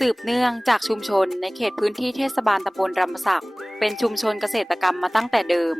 สืบเนื่องจากชุมชนในเขตพื้นที่เทศบาลตำบลรำศักดิ์เป็นชุมชนเกษตรกรรมมาตั้งแต่เดิม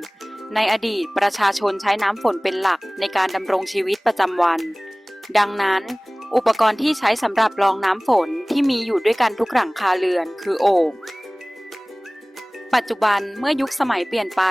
ในอดีตประชาชนใช้น้ำฝนเป็นหลักในการดำรงชีวิตประจำวัน ดังนั้น อุปกรณ์ที่ใช้สำหรับรองน้ำฝนที่มีอยู่ด้วยกันทุกหลังคาเรือนคือโอ่งปัจจุบันเมื่อยุคสมัยเปลี่ยนไป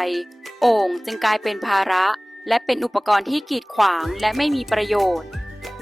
โอ่งจึงกลายเป็นภาระ และเป็นอุปกรณ์ที่กีดขวางและไม่มีประโยชน์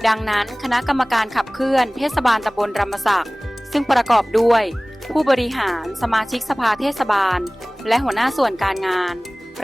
ดังนั้นคณะกรรมการขับเคลื่อนเทศบาลตำบลรำศักดิ์ ซึ่งประกอบด้วย ผู้บริหาร สมาชิกสภาเทศบาล และหัวหน้าส่วนการงาน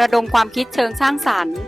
ระดมความคิดเชิงสร้างสรรค์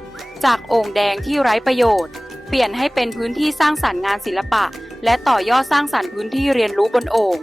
จากโอ่งแดงที่ไร้ประโยชน์ เปลี่ยนให้เป็นพื้นที่สร้างสรรค์งานศิลปะ และต่อยอดสร้างสรรค์พื้นที่เรียนรู้บนโอ่ง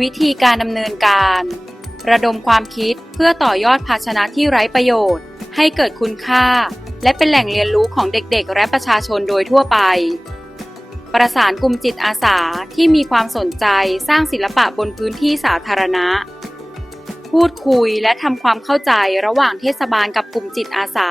วิธีการดำเนินการ ระดมความคิดเพื่อต่อยอดภาชนะที่ไร้ประโยชน์ ให้เกิดคุณค่า และเป็นแหล่งเรียนรู้ของเด็กๆ และประชาชนโดยทั่วไป ประสานกลุ่มจิตอาสาที่มีความสนใจสร้างศิลปะบนพื้นที่สาธารณะ พูดคุยและทำความเข้าใจระหว่างเทศบาลกับกลุ่มจิตอาสา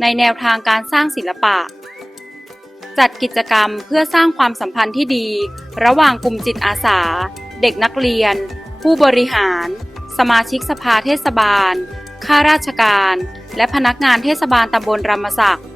ในแนวทางการสร้างศิลปะ จัดกิจกรรมเพื่อสร้างความสัมพันธ์ที่ดี ระหว่างกลุ่มจิตอาสา เด็กนักเรียน ผู้บริหาร สมาชิกสภาเทศบาล ข้าราชการ และพนักงานเทศบาลตำบลรำศักดิ์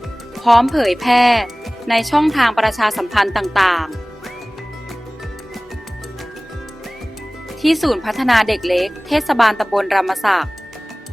พร้อมเผยแพร่ ในช่องทางประชาสัมพันธ์ต่างๆ ที่ศูนย์พัฒนาเด็กเล็ก เทศบาลตำบลรำศักดิ์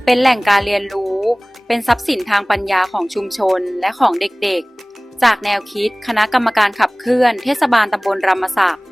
เป็นแหล่งการเรียนรู้ เป็นทรัพย์สินทางปัญญาของชุมชนและของเด็กๆ จากแนวคิดคณะกรรมการขับเคลื่อน เทศบาลตำบลรำศักดิ์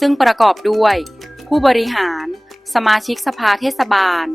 ซึ่งประกอบด้วย ผู้บริหาร สมาชิกสภาเทศบาล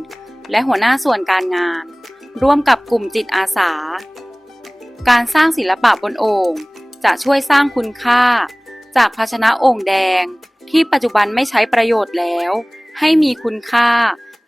และหัวหน้าส่วนการงาน ร่วมกับกลุ่มจิตอาสา การสร้างศิลปะบนโอ่ง จะช่วยสร้างคุณค่า จากภาชนะโอ่งแดง ที่ปัจจุบันไม่ใช้ประโยชน์แล้ว ให้มีคุณค่า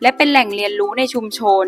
และเป็นแหล่งเรียนรู้ในชุมชน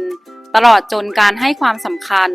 ตลอดจนการให้ความสำคัญ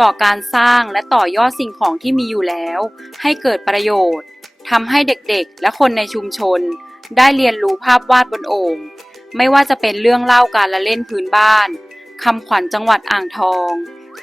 ต่อการสร้างและต่อยอดสิ่งของที่มีอยู่แล้ว ให้เกิดประโยชน์ทำให้เด็กๆ และคนในชุมชน ได้เรียนรู้ภาพวาดบนโอ่งไม่ว่าจะเป็นเรื่องเล่าการละเล่นพื้นบ้านคำขวัญจังหวัดอ่างทอง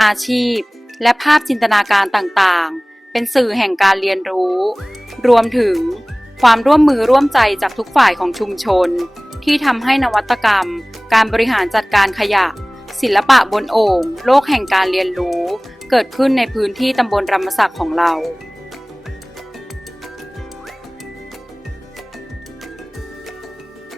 อาชีพ และภาพจินตนาการต่างๆ เป็นสื่อแห่งการเรียนรู้ รวมถึงความร่วมมือร่วมใจจากทุกฝ่ายของชุมชน ที่ทำให้นวัตกรรม การบริหารจัดการขยะ ศิลปะบนโอ่งโลกแห่งการเรียนรู้ เกิดขึ้นในพื้นที่ตำบลรำศักดิ์ของเรา